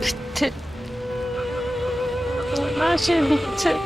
bitti. Her şey bitti.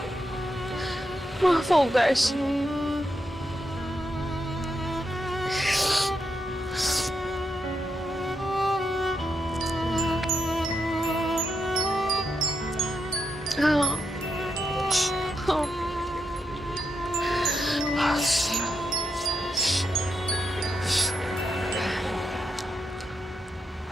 Mahvoldu her şey.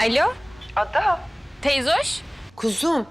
Alo, Ada. Teyzoş. Kuzum.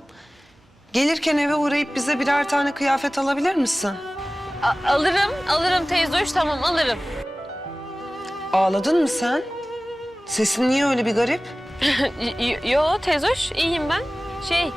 Gelirken eve uğrayıp bize birer tane kıyafet alabilir misin? A- alırım, alırım teyzoş. Tamam, alırım. Ağladın mı sen? Sesin niye öyle bir garip? Yo teyzoş, iyiyim ben. Şey,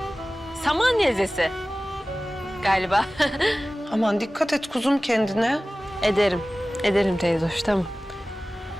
saman nezlesi. Galiba. Aman dikkat et kuzum kendine. ederim, ederim teyzoş, tamam.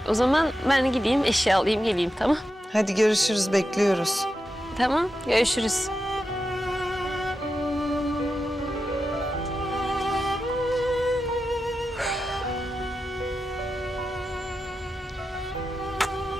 O zaman ben gideyim, eşya alayım, geleyim, tamam? Hadi görüşürüz bekliyoruz. Tamam, görüşürüz.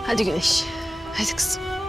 Hadi Güneş. Hadi kızım.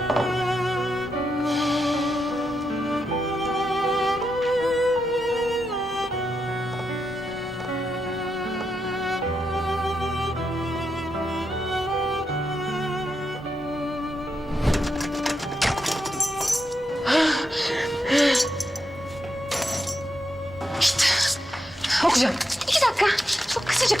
Okuyacağım. İki dakika. Çok kısacık.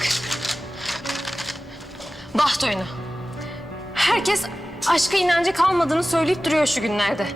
Baht oyunu. Herkes aşka inancı kalmadığını söyleyip duruyor şu günlerde.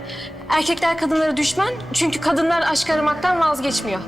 Erkekler kadınlara düşman çünkü kadınlar aşk aramaktan vazgeçmiyor.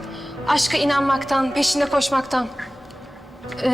Aşka inanmaktan, peşinde koşmaktan. Ee,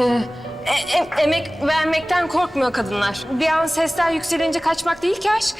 e- e- emek vermekten korkmuyor kadınlar. Bir an sesler yükselince kaçmak değil ki aşk.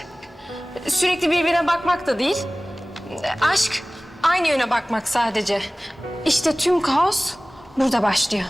Sürekli birbirine bakmak da değil. Aşk aynı yöne bakmak sadece. İşte tüm kaos burada başlıyor.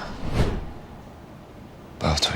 Baht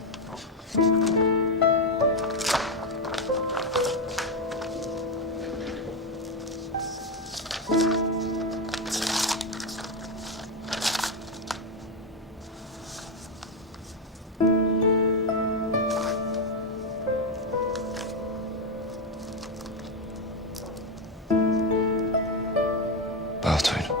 Baht oyunu.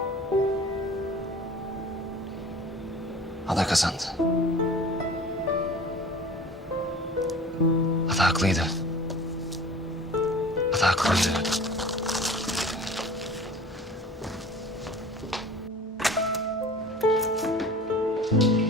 Ada kazandı. Ada haklıydı. Ada haklıydı. Aa,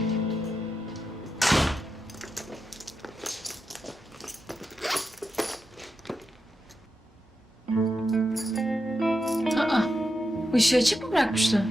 ışığı açık mı bırakmışlar?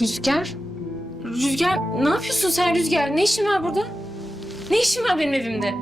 Rüzgar? Rüzgar ne yapıyorsun sen Rüzgar? Ne işin var burada? Ne işin var benim evimde?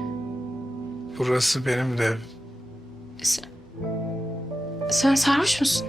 Burası benim de evim. Sen, sen sarhoş musun?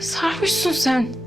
Sarhoşsun sen.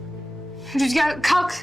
Rüzgar kalk.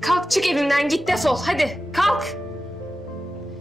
Kalk çık evimden git defol hadi kalk.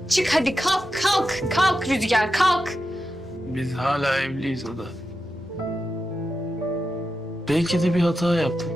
Çık hadi kalk kalk kalk Rüzgar kalk. Biz hala evliyiz o da. Belki de bir hata yaptım.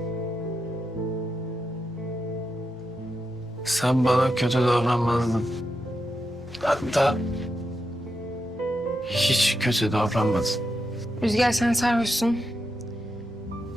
Sen bana kötü davranmazdın. Hatta hiç kötü davranmadın. Rüzgar sen sarhoşsun.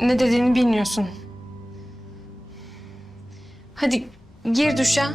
Ne dediğini bilmiyorsun. Hadi gir duşa.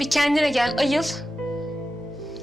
Bir kendine gel ayıl.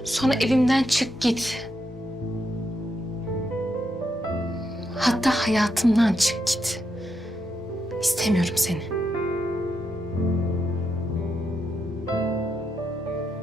Sonra evimden çık git. Hatta hayatımdan çık git. İstemiyorum seni.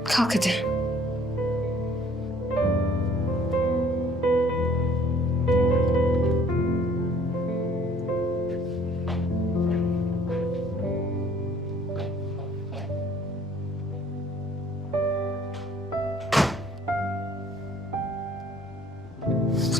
Kalk hadi.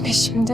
Ne şimdi?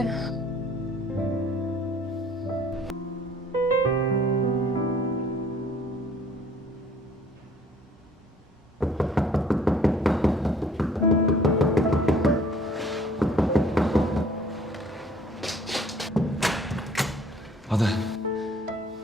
Ada.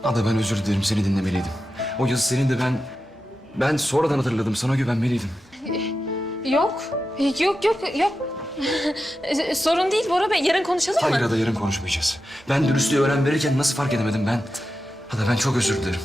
Ada ben özür dilerim seni dinlemeliydim. O yazı senin de ben... Ben sonradan hatırladım sana güvenmeliydim. Yok. Yok yok yok. Sorun değil Bora Bey. Yarın konuşalım mı? Hayır Ada yarın konuşmayacağız. Ben dürüstlüğü öğren verirken nasıl fark edemedim ben? Ada ben çok özür dilerim.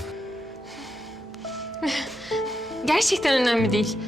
Gerçekten önemli değil.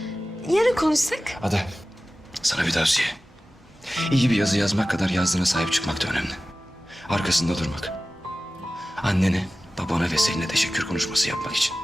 Yarın konuşsak. Ada sana bir tavsiye. İyi bir yazı yazmak kadar yazdığına sahip çıkmak da önemli. Arkasında durmak. Annene, babana ve seninle teşekkür konuşması yapmak için.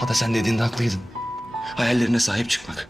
Ada sen dediğinde haklıydın. Hayallerine sahip çıkmak.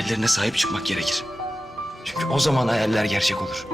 Hayallerine sahip çıkmak gerekir. Çünkü o zaman hayaller gerçek olur.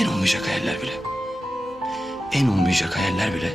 En olmayacak hayaller bile. En olmayacak hayaller bile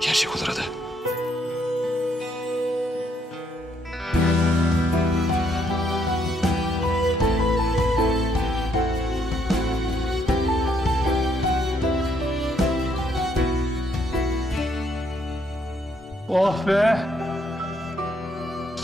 gerçek olur Ada.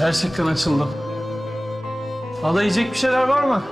Gerçekten açıldım. Ada yiyecek bir şeyler var mı?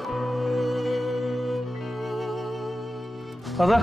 Ada.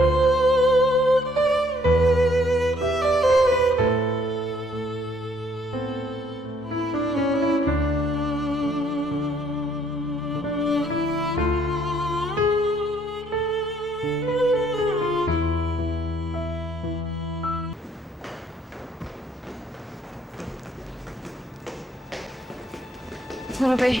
Bora Bey.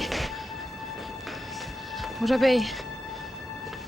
Bora Bey.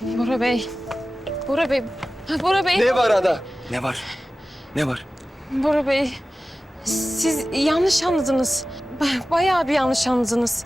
Bora Bey. Bora Bey. Bora Bey. Ne var Ada? Ne var? Ne var? Bora Bey. Siz yanlış anladınız. Ba- Bayağı bir yanlış anladınız.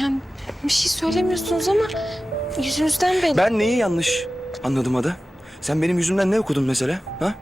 Yani bir şey söylemiyorsunuz ama yüzünüzden belli. Ben neyi yanlış anladım Ada? Sen benim yüzümden ne okudun mesela? Ha?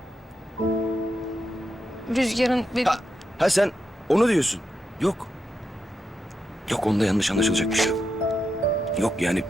Rüzgar'ın Ha, ha sen onu diyorsun. Yok. Yok onda yanlış anlaşılacak bir şey yok. Yok yani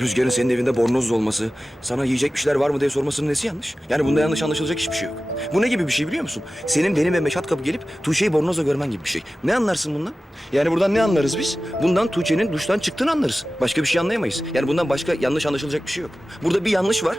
Rüzgar'ın senin evinde bornozlu olması, sana yiyecek bir şeyler var mı diye sormasının nesi yanlış? Yani bunda yanlış anlaşılacak hiçbir şey yok. Bu ne gibi bir şey biliyor musun? Senin benim ve Meşat kapı gelip Tuğçe'yi bornozla görmen gibi bir şey. Ne anlarsın bundan? Yani buradan ne anlarız biz? Bundan Tuğçe'nin duştan çıktığını anlarız. Başka bir şey anlayamayız. Yani bundan başka yanlış anlaşılacak bir şey yok. Burada bir yanlış var.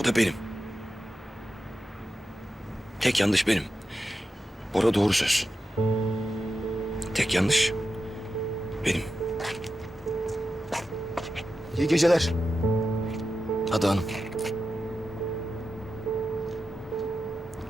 O da benim. Tek yanlış benim. Bora doğru söz. Tek yanlış benim. İyi geceler. Ada Hanım.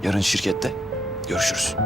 Yarın şirkette görüşürüz.